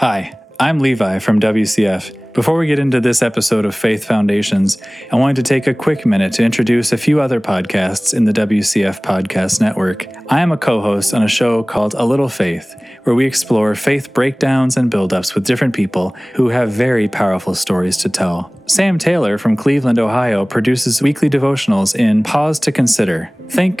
Hi, I'm Levi from WCF. Before we get into this episode of Faith Foundations, I wanted to take a quick minute to introduce a few other podcasts in the WCF Podcast Network. I am a co host on a show called A Little Faith, where we explore faith breakdowns and buildups with different people who have very powerful stories to tell. Sam Taylor from Cleveland, Ohio produces weekly devotionals in Pause to Consider. Think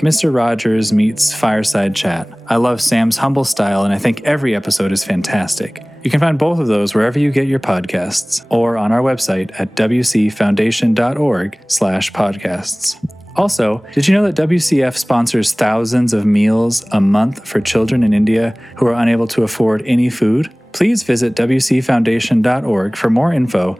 Mr. Rogers meets Fireside Chat. I love Sam's humble style, and I think every episode is fantastic. You can find both of those wherever you get your podcasts or on our website at wcfoundation.org/podcasts. Also, did you know that WCF sponsors thousands of meals a month for children in India who are unable to afford any food? Please visit WCFoundation.org for more info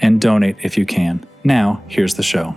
and donate if you can. Now, here's the show.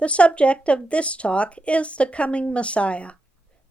The subject of this talk is the coming Messiah.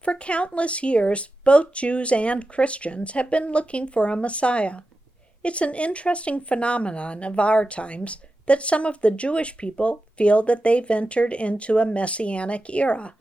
For countless years, both Jews and Christians have been looking for a Messiah. It's an interesting phenomenon of our times that some of the Jewish people feel that they've entered into a messianic era.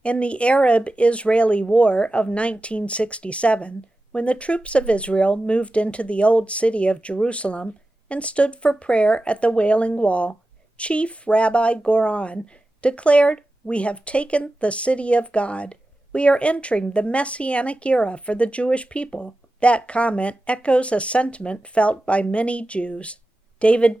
In the Arab Israeli War of 1967, when the troops of Israel moved into the old city of Jerusalem and stood for prayer at the Wailing Wall, Chief Rabbi Goren declared, We have taken the city of God. We are entering the messianic era for the Jewish people. That comment echoes a sentiment felt by many Jews. David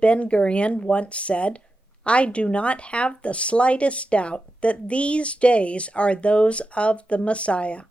Ben Gurion once said, I do not have the slightest doubt that these days are those of the Messiah.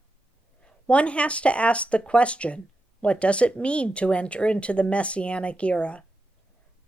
One has to ask the question what does it mean to enter into the Messianic era?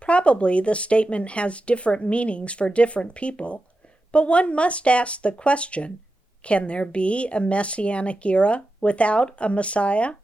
Probably the statement has different meanings for different people, but one must ask the question can there be a Messianic era without a Messiah?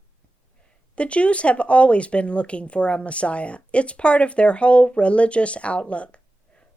The Jews have always been looking for a Messiah. It's part of their whole religious outlook.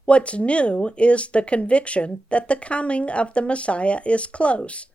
What's new is the conviction that the coming of the Messiah is close.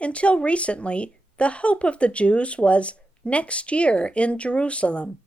Until recently, the hope of the Jews was next year in Jerusalem.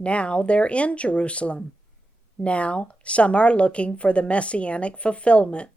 Now they're in Jerusalem. Now some are looking for the messianic fulfillment.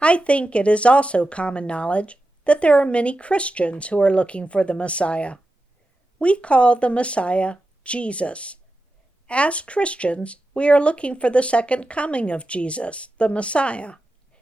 I think it is also common knowledge that there are many Christians who are looking for the Messiah we call the Messiah Jesus. As Christians, we are looking for the second coming of Jesus, the Messiah.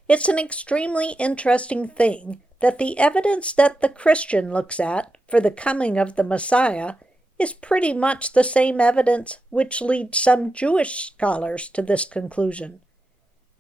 It's an extremely interesting thing that the evidence that the Christian looks at for the coming of the Messiah is pretty much the same evidence which leads some Jewish scholars to this conclusion.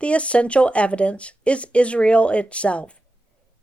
The essential evidence is Israel itself.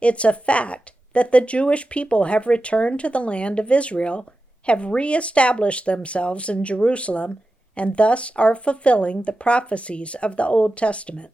It's a fact that the Jewish people have returned to the land of Israel have re-established themselves in Jerusalem and thus are fulfilling the prophecies of the Old Testament.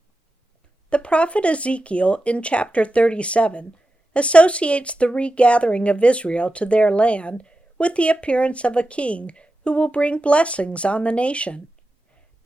The prophet Ezekiel in chapter 37 associates the regathering of Israel to their land with the appearance of a king who will bring blessings on the nation.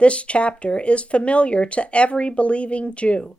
This chapter is familiar to every believing Jew.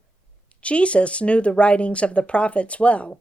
Jesus knew the writings of the prophets well.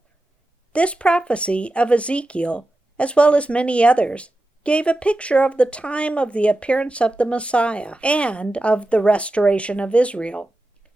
This prophecy of Ezekiel as well as many others, gave a picture of the time of the appearance of the Messiah and of the restoration of Israel.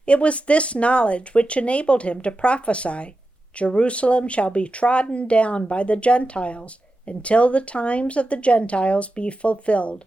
It was this knowledge which enabled him to prophesy Jerusalem shall be trodden down by the Gentiles until the times of the Gentiles be fulfilled.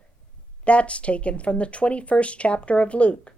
That's taken from the 21st chapter of Luke.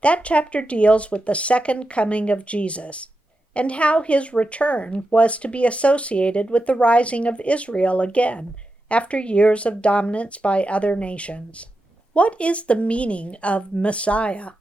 That chapter deals with the second coming of Jesus and how his return was to be associated with the rising of Israel again after years of dominance by other nations. What is the meaning of Messiah?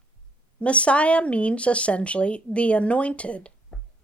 Messiah means essentially the anointed.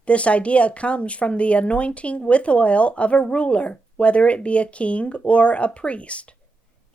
This idea comes from the anointing with oil of a ruler, whether it be a king or a priest.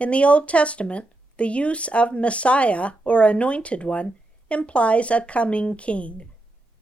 In the Old Testament, the use of Messiah or anointed one implies a coming king.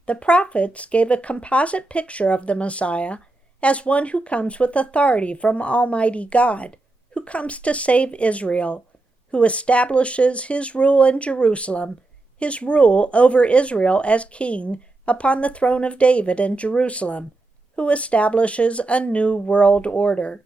The prophets gave a composite picture of the Messiah as one who comes with authority from Almighty God, who comes to save Israel, who establishes his rule in Jerusalem, his rule over Israel as king upon the throne of David in Jerusalem, who establishes a new world order.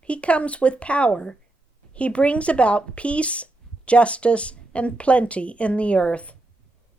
He comes with power. He brings about peace, justice, and plenty in the earth.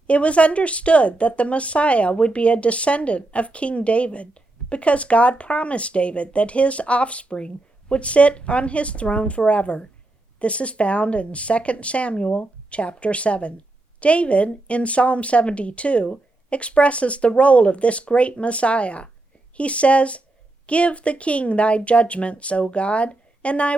It was understood that the Messiah would be a descendant of King David, because God promised David that his offspring would sit on his throne forever. This is found in 2 Samuel chapter 7. David, in Psalm 72, expresses the role of this great Messiah. He says, Give the king thy judgments, O God, and thy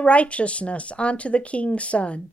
righteousness unto the king's son.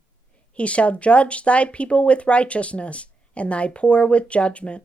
He shall judge thy people with righteousness, and thy poor with judgment.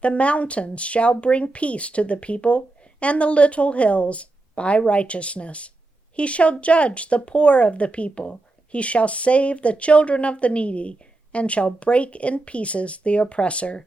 The mountains shall bring peace to the people, and the little hills by righteousness. He shall judge the poor of the people. He shall save the children of the needy, and shall break in pieces the oppressor.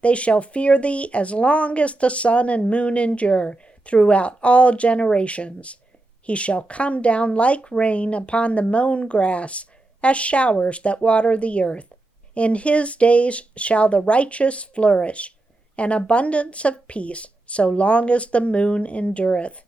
They shall fear thee as long as the sun and moon endure throughout all generations. He shall come down like rain upon the mown grass as showers that water the earth. In his days shall the righteous flourish, an abundance of peace, so long as the moon endureth.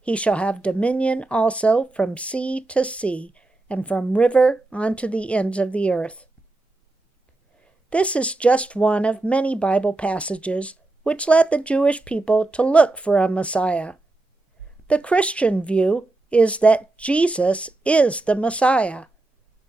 He shall have dominion also from sea to sea, and from river unto the ends of the earth. This is just one of many Bible passages which led the Jewish people to look for a Messiah. The Christian view is that Jesus is the Messiah.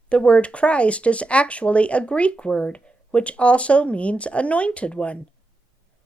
The word Christ is actually a Greek word, which also means anointed one.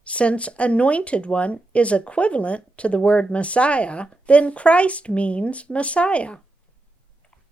Since anointed one is equivalent to the word Messiah, then Christ means Messiah.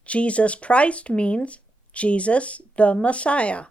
Jesus Christ means Jesus the Messiah.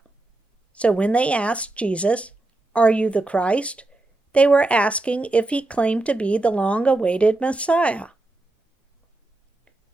So when they asked Jesus, Are you the Christ? They were asking if he claimed to be the long awaited Messiah.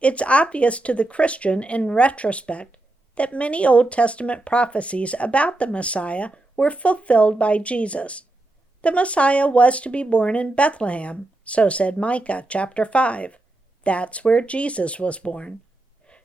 It's obvious to the Christian in retrospect that many Old Testament prophecies about the Messiah were fulfilled by Jesus. The Messiah was to be born in Bethlehem, so said Micah chapter 5. That's where Jesus was born.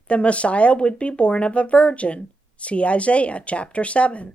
The Messiah would be born of a virgin, see Isaiah chapter 7.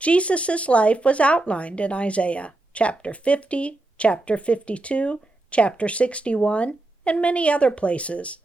Jesus' life was outlined in Isaiah chapter 50, chapter 52, chapter 61, and many other places.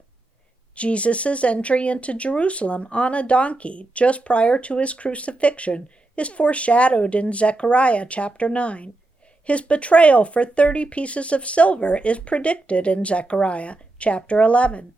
Jesus' entry into Jerusalem on a donkey just prior to his crucifixion is foreshadowed in Zechariah chapter 9. His betrayal for 30 pieces of silver is predicted in Zechariah chapter 11.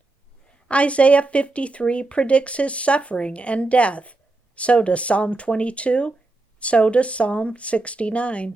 Isaiah 53 predicts his suffering and death. So does Psalm 22. So does Psalm 69.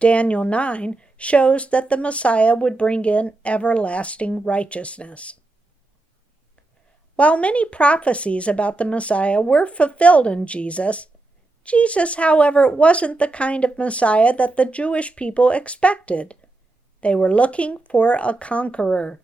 Daniel 9 shows that the Messiah would bring in everlasting righteousness. While many prophecies about the Messiah were fulfilled in Jesus, Jesus, however, wasn't the kind of Messiah that the Jewish people expected. They were looking for a conqueror.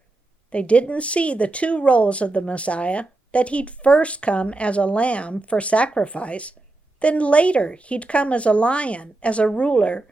They didn't see the two roles of the Messiah that he'd first come as a lamb for sacrifice, then later he'd come as a lion, as a ruler.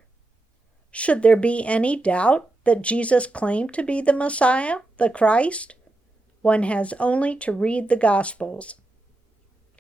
Should there be any doubt that Jesus claimed to be the Messiah, the Christ? One has only to read the Gospels.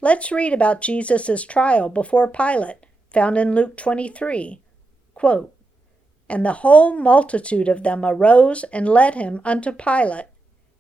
Let's read about Jesus' trial before Pilate, found in Luke 23. Quote, and the whole multitude of them arose and led him unto Pilate.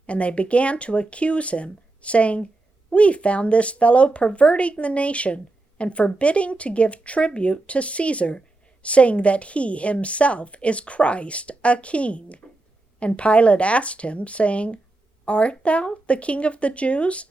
And they began to accuse him, saying, We found this fellow perverting the nation, and forbidding to give tribute to Caesar, saying that he himself is Christ, a king. And Pilate asked him, saying, Art thou the king of the Jews?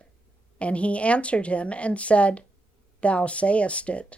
And he answered him and said, Thou sayest it.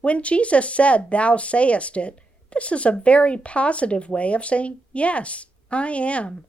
When Jesus said, Thou sayest it, this is a very positive way of saying, Yes, I am.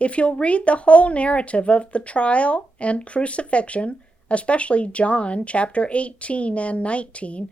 If you'll read the whole narrative of the trial and crucifixion, especially John chapter 18 and 19,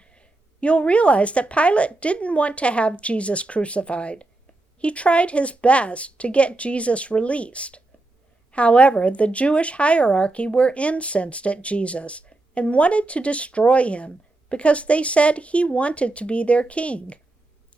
you'll realize that Pilate didn't want to have Jesus crucified. He tried his best to get Jesus released. However, the Jewish hierarchy were incensed at Jesus and wanted to destroy him because they said he wanted to be their king.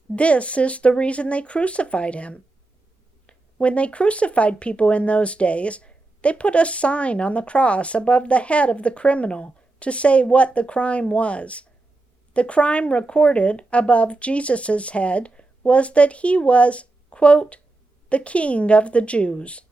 This is the reason they crucified him. When they crucified people in those days, they put a sign on the cross above the head of the criminal to say what the crime was. The crime recorded above Jesus' head was that he was quote, the king of the Jews.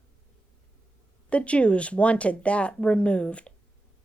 The Jews wanted that removed.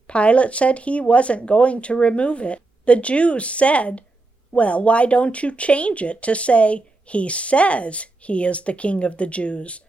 Pilate said he wasn't going to remove it. The Jews said, Well, why don't you change it to say, He says he is the King of the Jews.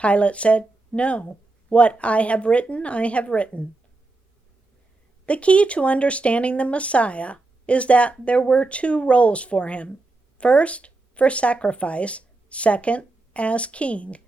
Pilate said, No, what I have written, I have written. The key to understanding the Messiah is that there were two roles for him first, for sacrifice, second, as king.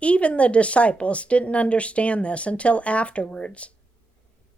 Even the disciples didn't understand this until afterwards.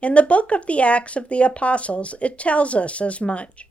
In the book of the Acts of the Apostles, it tells us as much.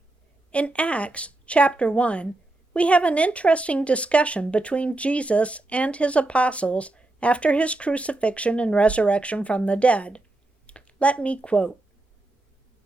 In Acts chapter 1, we have an interesting discussion between Jesus and his apostles after his crucifixion and resurrection from the dead. Let me quote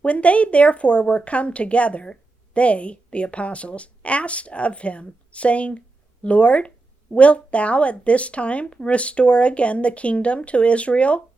when they therefore were come together, they, the apostles, asked of him, saying, Lord, wilt thou at this time restore again the kingdom to Israel?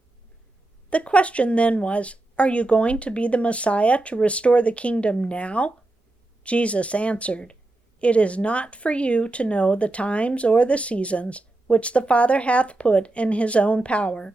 The question then was, Are you going to be the Messiah to restore the kingdom now? Jesus answered, It is not for you to know the times or the seasons which the Father hath put in his own power.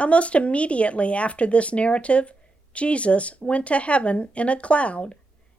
Almost immediately after this narrative, Jesus went to heaven in a cloud,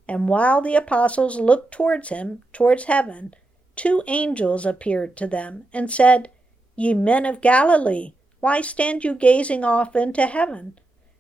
and while the apostles looked towards him, towards heaven, two angels appeared to them and said, Ye men of Galilee, why stand you gazing off into heaven?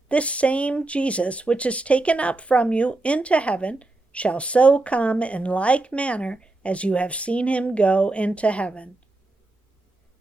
This same Jesus, which is taken up from you into heaven, shall so come in like manner as you have seen him go into heaven.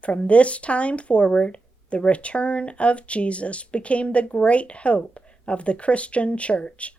From this time forward, the return of Jesus became the great hope of the Christian Church.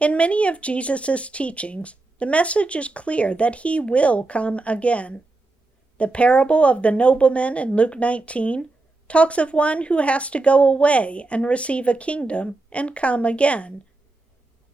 In many of Jesus' teachings, the message is clear that he will come again. The parable of the nobleman in Luke 19 talks of one who has to go away and receive a kingdom and come again.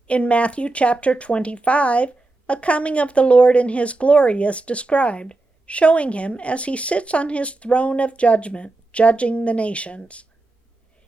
In Matthew chapter 25, a coming of the Lord in his glory is described, showing him as he sits on his throne of judgment, judging the nations.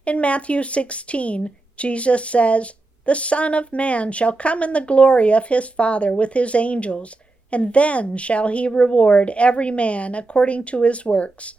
In Matthew 16, Jesus says, The Son of Man shall come in the glory of his Father with his angels, and then shall he reward every man according to his works.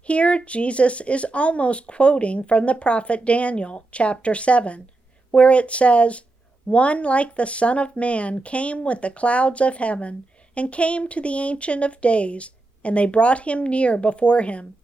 Here Jesus is almost quoting from the prophet Daniel, chapter 7, where it says, One like the Son of Man came with the clouds of heaven, and came to the Ancient of Days, and they brought him near before him.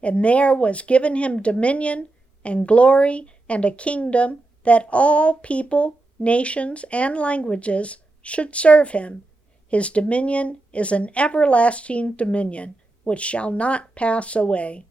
And there was given him dominion and glory and a kingdom that all people, nations, and languages should serve him. His dominion is an everlasting dominion which shall not pass away.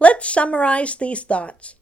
Let's summarize these thoughts.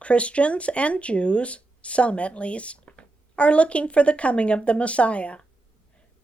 Christians and Jews, some at least, are looking for the coming of the Messiah.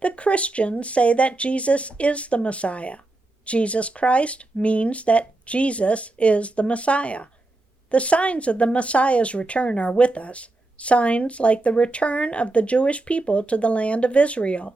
The Christians say that Jesus is the Messiah. Jesus Christ means that Jesus is the Messiah. The signs of the Messiah's return are with us, signs like the return of the Jewish people to the land of Israel.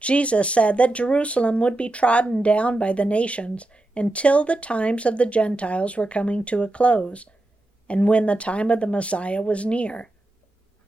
Jesus said that Jerusalem would be trodden down by the nations until the times of the Gentiles were coming to a close, and when the time of the Messiah was near.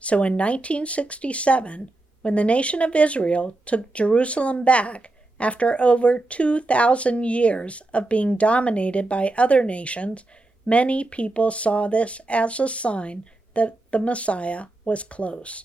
So in 1967, when the nation of Israel took Jerusalem back after over 2,000 years of being dominated by other nations, Many people saw this as a sign that the Messiah was close.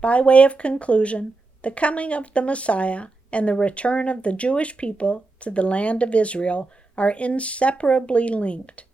By way of conclusion, the coming of the Messiah and the return of the Jewish people to the land of Israel are inseparably linked.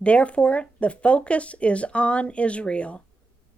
Therefore, the focus is on Israel.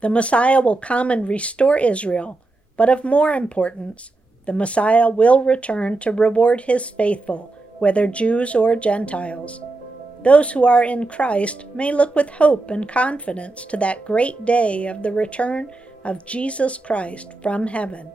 The Messiah will come and restore Israel, but of more importance, the Messiah will return to reward his faithful, whether Jews or Gentiles. Those who are in Christ may look with hope and confidence to that great day of the return of Jesus Christ from heaven,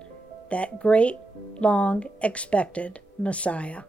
that great, long expected Messiah.